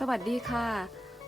สวัสดีค่ะ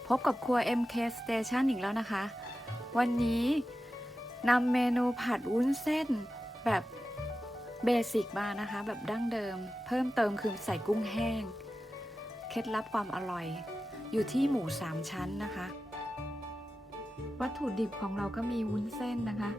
พบกับครัว MK Station อีกแล้วนะคะ วันนี้นำเมนูผัดวุ้นเส้นแบบเบสิกมานะคะ แบบดั้งเดิม เพิ่มเติมคือใส่กุ้งแห้ง เคล็ดลับความอร่อย อยู่ที่หมูสามชั้นนะคะ วัตถุดิบของเราก็มีวุ้นเส้นนะคะ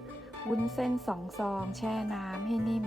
วุ้นเส้นสองซอง แช่น้ำให้นิ่ม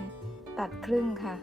ตัดครึ่งค่ะ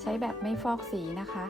ใช้แบบไม่ฟอกสีนะคะ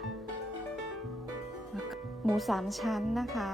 หมูสามชั้นนะคะ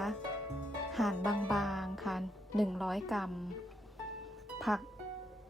หั่นบางๆค่ะ100 กรัม ผัก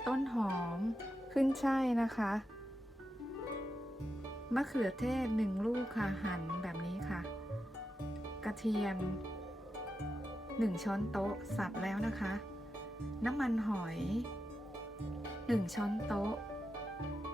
ต้นหอมขึ้นช่ายนะคะ มะเขือเทศ1ลูกค่ะหั่นแบบนี้ค่ะ กระเทียม 1 ช้อนโต๊ะสับแล้วนะคะ น้ำมันหอย 1 ช้อนโต๊ะ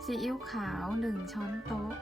ซีอิ๊วขาว 1 ช้อนโต๊ะ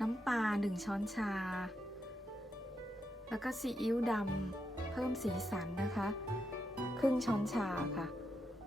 น้ำปลา 1 ช้อนชา แล้วก็ซีอิ๊วดำเพิ่มสีสันนะคะ ครึ่งช้อนชาค่ะ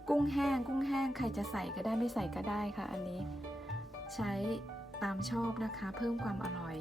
กุ้งแห้ง กุ้งแห้งใครจะใส่ก็ได้ไม่ใส่ก็ได้ค่ะ อันนี้ ใช้ตามชอบนะคะ เพิ่มความอร่อย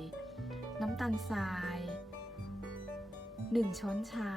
น้ำตาลทราย 1 ช้อนชา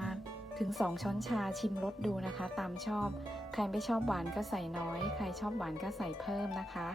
ถึง 2 ช้อนชาชิมรสดูนะคะ ตามชอบ ใครไม่ชอบหวานก็ใส่น้อย ใครชอบหวานก็ใส่เพิ่มนะคะ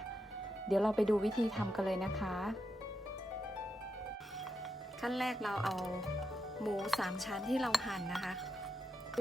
เดี๋ยวเราไปดูวิธีทำกันเลยนะคะ ขั้นแรกเราเอา หมูสามชั้นที่เราหั่นนะคะ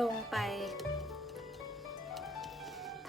ลงไป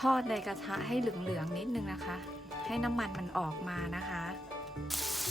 ทอดในกระทะให้เหลืองๆนิดนึงนะคะ ให้น้ำมันมันออกมานะคะ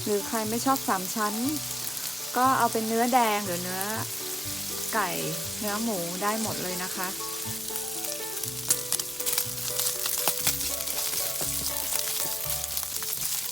หรือใครไม่ชอบสามชั้น ก็เอาเป็นเนื้อแดงหรือเนื้อไก่เนื้อหมูได้หมดเลยนะคะ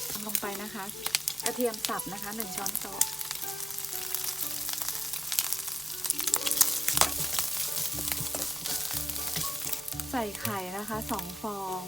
ทำลงไปนะคะ กระเทียมสับนะคะหนึ่งช้อนโต๊ะ ใส่ไข่นะคะสองฟอง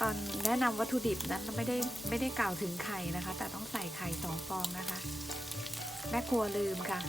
ตอนแนะนำวัตถุดิบนั้นไม่ได้ไม่ได้กล่าวถึงไข่นะคะ แต่ต้องใส่ไข่สองฟองนะคะแม่ครัวลืมค่ะ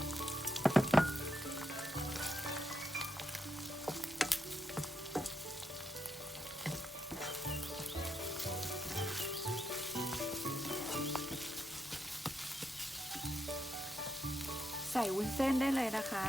ใส่วุ้นเส้นได้เลยนะคะ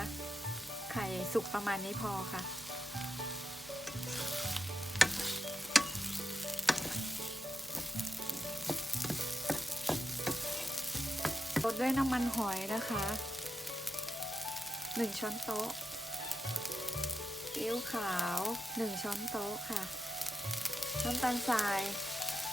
ไข่สุกประมาณนี้พอค่ะ ดด้วยน้ำมันหอยนะคะ1ช้อนโต๊ะซีอิ๊วขาว1ช้อนโต๊ะค่ะ น้ำตาลทราย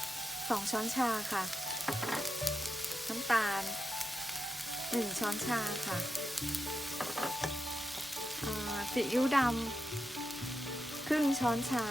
2ช้อนชาค่ะ น้ำตาล1ช้อนชาค่ะซีอิ๊วดำครึ่งช้อนชา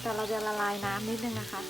แต่เราจะละลายน้ำนิดนึงนะคะ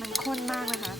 มันข้นมากนะคะ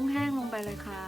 กุ้งแห้งลงไปเลยค่ะ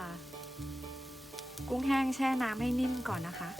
กุ้งแห้งแช่น้ำให้นิ่มก่อนนะคะ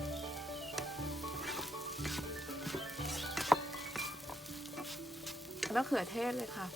แล้วเขือเทศเลยค่ะ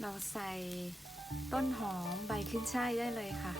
เราใส่ต้นหอมใบขึ้นช่ายได้เลยค่ะ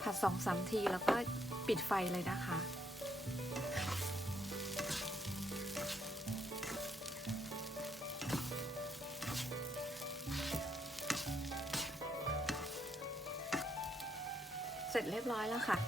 ผัดสองสามทีแล้วก็ปิดไฟเลยนะคะ เสร็จเรียบร้อยแล้วค่ะ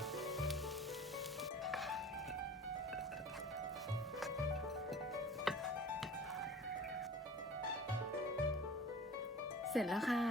เสร็จแล้วค่ะ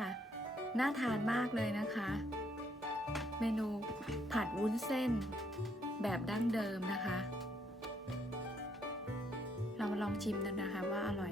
น่าทานมากเลยนะคะ เมนูผัดวุ้นเส้น แบบดั้งเดิมนะคะ เรามาลองชิมกันนะคะว่าอร่อย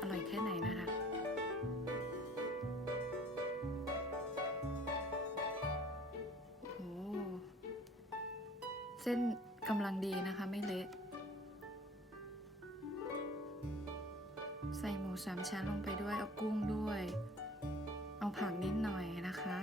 อร่อยแค่ไหนนะคะ ส้นกำลังดีนะคะไม่เละ ใส่หมูสามชั้นลงไปด้วย เอากุ้งด้วย เอาผักนิดหน่อยนะคะ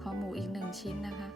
ขอหมูอีกหนึ่งชิ้นนะคะ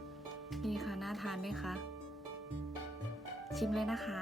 นี่ค่ะน่าทานไหมคะ ชิมเลยนะคะ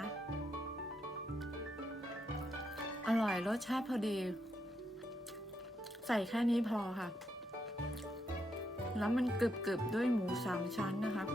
อร่อยรสชาติพอดี ใส่แค่นี้พอค่ะ แล้วมันกรึบๆด้วยหมูสามชั้นนะคะ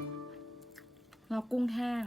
แล้วกุ้งแห้ง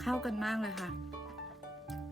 เข้ากันมากเลยค่ะ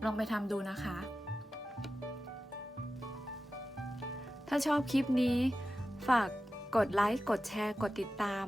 ลองไปทำดูนะคะ ถ้าชอบคลิปนี้ ฝากกดไลค์ กดแชร์ กดติดตาม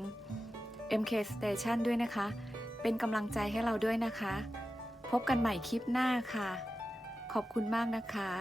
MK Station ด้วยนะคะ เป็นกำลังใจให้เราด้วยนะคะ พบกันใหม่คลิปหน้าค่ะ ขอบคุณมากนะคะ